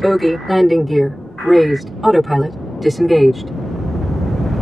Bogey, landing gear. Raised. Autopilot. Disengaged.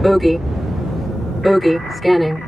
Bogey. Bogey, scanning.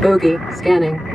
Bogey, scanning.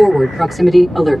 Forward proximity alert.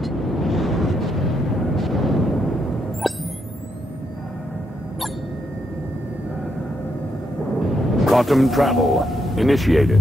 Quantum travel initiated.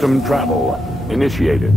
Quantum travel initiated.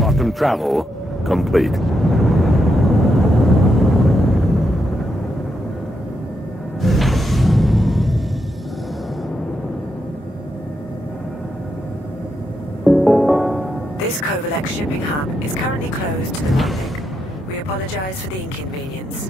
Quantum travel complete. This Covalex shipping hub is currently closed to the public. We apologize for the inconvenience.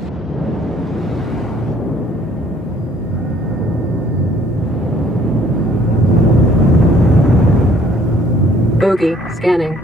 Bogey, scanning.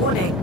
Warning.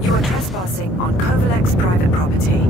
You are trespassing on Covalex private property.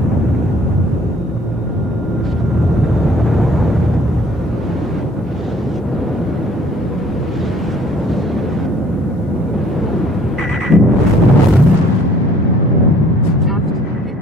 Aft, hit.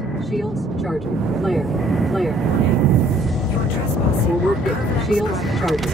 Shields, charging. Flare, flare. You are trespassing Forward on Shields, property.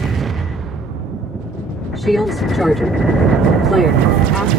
Shields, charging. Flare, aft.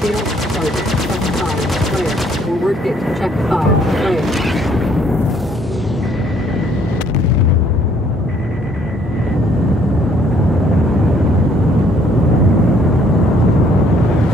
Shields, charging. Check 5, flare. Forward. Check 5,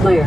clear.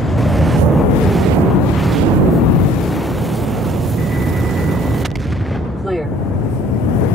Clear.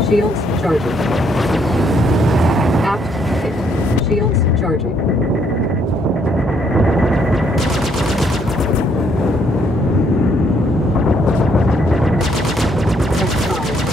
Shields charging. Aft. Hit. Shields charging.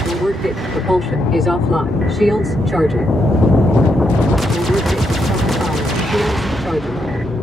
Forward hit. Propulsion is offline. Shields charging. Forward hit. Shields charging.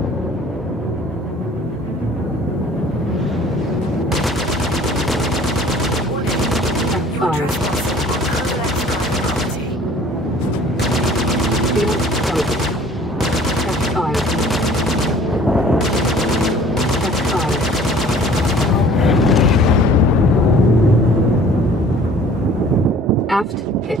Aft hit.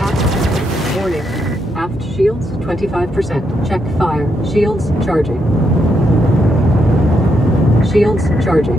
Aft. Warning. Aft shields 25%. Check fire. Shields charging. Shields charging.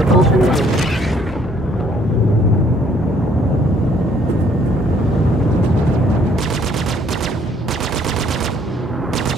Propulsion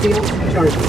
Shields charging.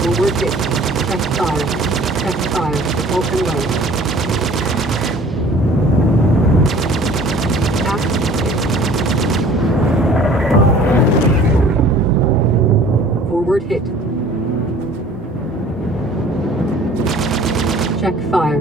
Forward hit. Check fire. Check fire. Propulsion low. Aft hit. Forward hit. Check fire.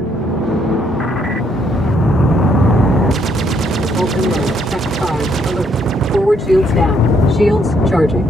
Propulsion low. Check fire. Alert. Forward shields down. Shields charging.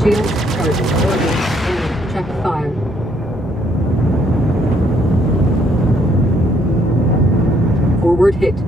Shields charging. Warning. Check fire. Forward hit.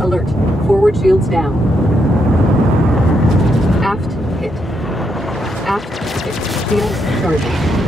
Alert. Forward shields down. Aft hit. Aft hit. Shields charging.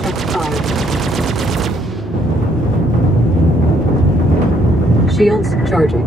Check fire. Shields charging.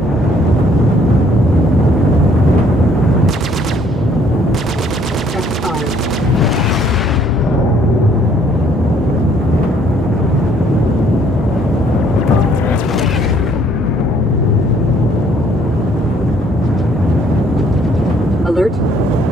Alert.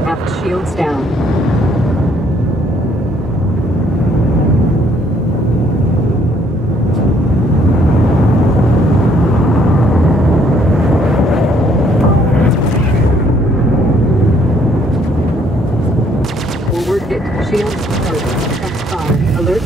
Aft shields down. Forward hit. Shields charging. Check fire. Alert.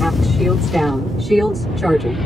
Aft shields down. Shields charging.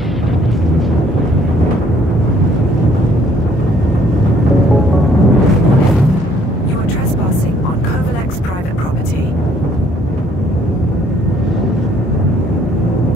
You are trespassing on Covalex private property.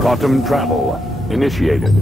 Quantum travel initiated.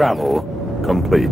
Travel complete.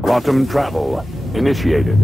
Quantum travel initiated.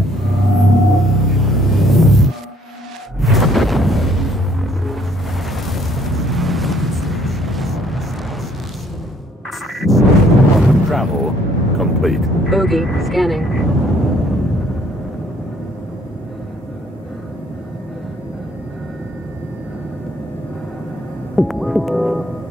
Quantum travel complete. Bogey scanning.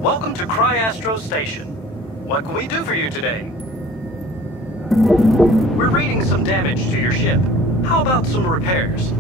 Welcome to Cry-Astro Station. What can we do for you today? We're reading some damage to your ship. How about some repairs?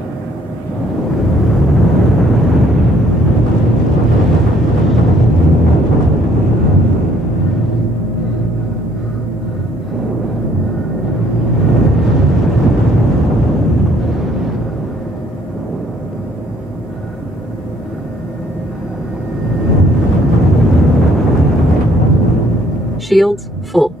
Shields full.